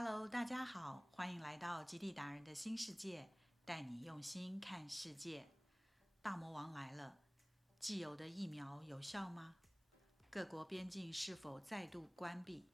Hello，大家好，欢迎来到极地达人的新世界，带你用心看世界。大魔王来了，既有的疫苗有效吗？各国边境是否再度关闭？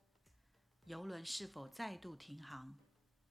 游轮是否再度停航？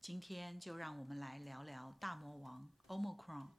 今天就让我们来聊聊大魔王 Omicron。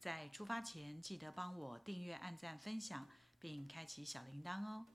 在出发前，记得帮我订阅、按赞、分享，并开启小铃铛哦。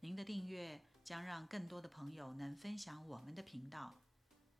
您的订阅将让更多的朋友能分享我们的频道。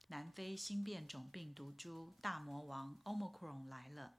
南非新变种病毒株大魔王 Omicron 来了。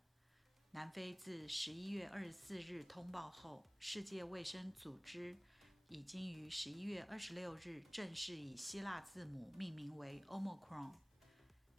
南非自十一月二十四日通报后，世界卫生组织已经于十一月二十六日正式以希腊字母命名为 Omicron。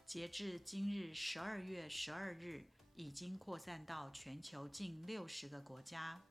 截至今日十二月十二日。已经扩散到全球近六十个国家。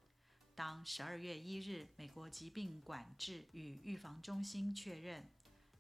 当十二月一日，美国疾病管制与预防中心确认，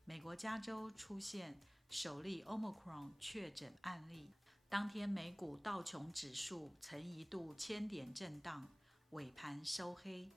美国加州出现首例 Omicron 确诊案例，当天美股道琼指数曾一度千点震荡，尾盘收黑。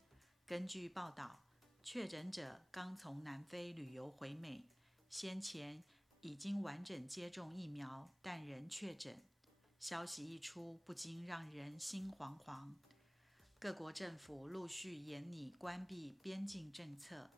根据报道，确诊者刚从南非旅游回美，先前已经完整接种疫苗，但仍确诊。消息一出，不禁让人心惶惶。各国政府陆续严拟关闭边境政策。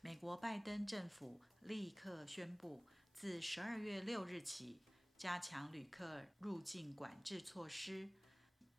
美国拜登政府立刻宣布，自十二月六日起加强旅客入境管制措施。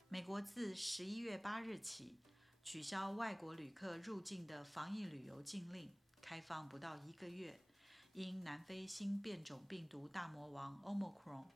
美国自十一月八日起取消外国旅客入境的防疫旅游禁令，开放不到一个月，因南非新变种病毒大魔王 Omicron。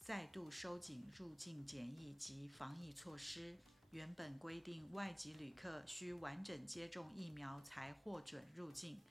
再度收紧入境检疫及防疫措施。原本规定外籍旅客需完整接种疫苗才获准入境，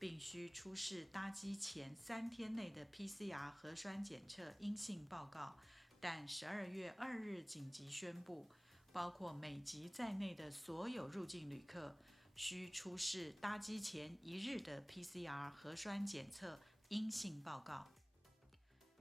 并需出示搭机前三天内的 PCR 核酸检测阴性报告。但十二月二日紧急宣布，包括美籍在内的所有入境旅客需出示搭机前一日的 PCR 核酸检测阴性报告。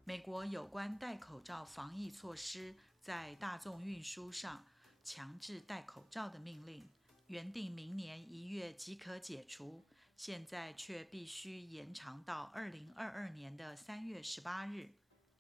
美国有关戴口罩防疫措施，在大众运输上强制戴口罩的命令，原定明年一月即可解除，现在却必须延长到二零二二年的三月十八日。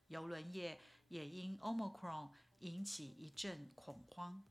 邮轮业也因 Omicron 引起一阵恐慌。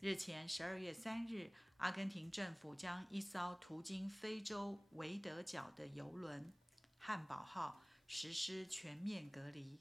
日前十二月三日，阿根廷政府将一艘途经非洲维德角的邮轮“汉堡号”。实施全面隔离。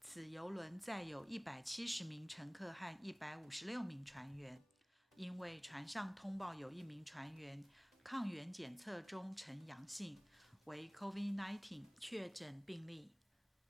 此游轮载有一百七十名乘客和一百五十六名船员，因为船上通报有一名船员抗原检测中呈阳性，为 COVID-19 确诊病例。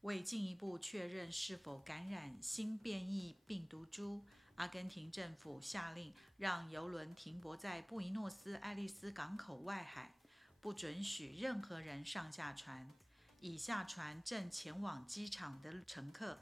为进一步确认是否感染新变异病毒株，阿根廷政府下令让游轮停泊在布宜诺斯艾利斯港口外海，不准许任何人上下船。已下船正前往机场的乘客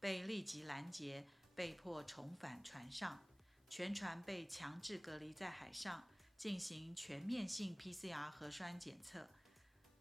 被立即拦截，被迫重返船上。全船被强制隔离在海上，进行全面性 PCR 核酸检测。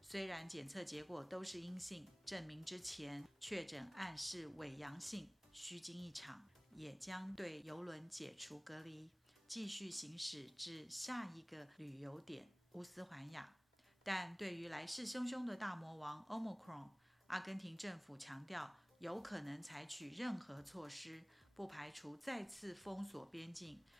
虽然检测结果都是阴性，证明之前确诊案是伪阳性，虚惊一场，也将对游轮解除隔离，继续行驶至下一个旅游点乌斯环亚。但对于来势汹汹的大魔王 Omicron，阿根廷政府强调有可能采取任何措施，不排除再次封锁边境，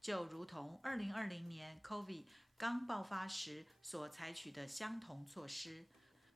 就如同2020年 COVID 刚爆发时所采取的相同措施。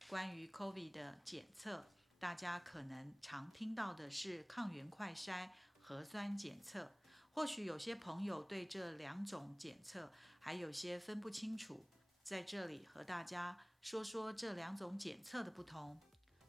关于 COVID 的检测，大家可能常听到的是抗原快筛、核酸检测，或许有些朋友对这两种检测还有些分不清楚。在这里和大家说说这两种检测的不同。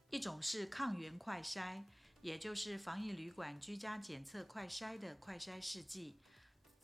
一种是抗原快筛，也就是防疫旅馆居家检测快筛的快筛试剂，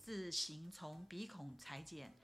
自行从鼻孔裁剪，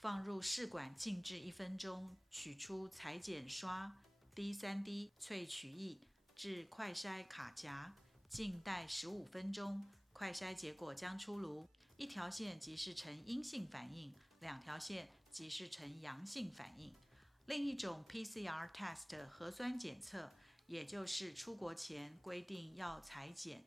放入试管静置一分钟，取出裁剪刷滴三滴萃取液至快筛卡夹，静待十五分钟，快筛结果将出炉，一条线即是呈阴性反应，两条线。即是呈阳性反应。另一种 PCR test 核酸检测，也就是出国前规定要裁剪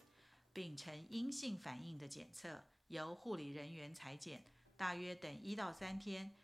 并呈阴性反应的检测，由护理人员裁剪，大约等一到三天，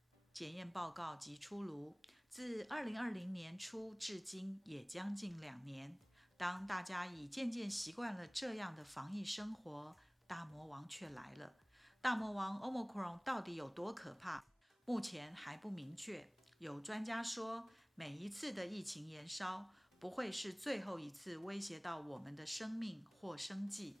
检验报告即出炉。自二零二零年初至今也将近两年。当大家已渐渐习惯了这样的防疫生活，大魔王却来了。大魔王 Omicron 到底有多可怕？目前还不明确。有专家说，每一次的疫情延烧不会是最后一次威胁到我们的生命或生计。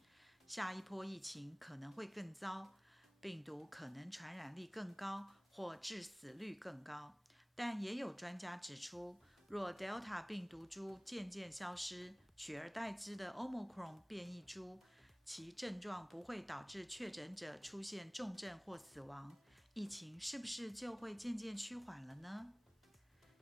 下一波疫情可能会更糟，病毒可能传染力更高，或致死率更高。但也有专家指出，若 Delta 病毒株渐渐消失，取而代之的 Omicron 变异株，其症状不会导致确诊者出现重症或死亡。疫情是不是就会渐渐趋缓了呢？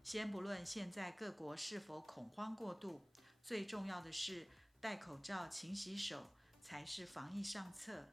先不论现在各国是否恐慌过度，最重要的是戴口罩、勤洗手才是防疫上策。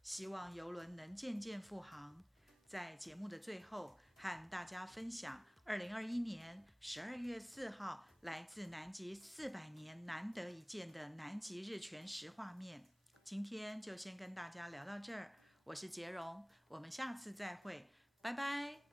希望游轮能渐渐复航。在节目的最后，和大家分享二零二一年十二月四号来自南极四百年难得一见的南极日全食画面。今天就先跟大家聊到这儿。我是杰荣，我们下次再会，拜拜。